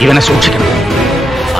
ഇവനെ സൂക്ഷിക്കണം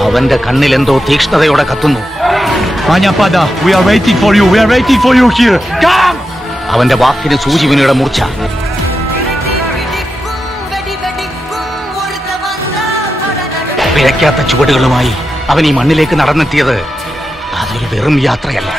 അവന്റെ കണ്ണിൽ എന്തോ തീക്ഷ്ണതയോടെ കത്തുന്നു Anyapada, we are waiting for you. We are waiting for you here. Come! അവന്റെ വാക്കിന് സൂചിവിനിയുടെ മൂർച്ച പിഴയ്ക്കാത്ത ചുവടുകളുമായി അവൻ ഈ മണ്ണിലേക്ക് നടന്നെത്തിയത് അതൊരു വെറും യാത്രയല്ല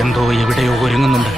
എന്തോ എവിടെയോ ഒരുങ്ങുന്നുണ്ട്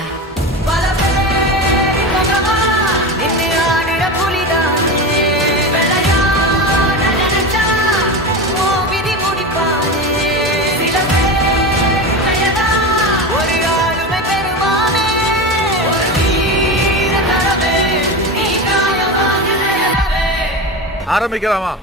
Ara mı ama.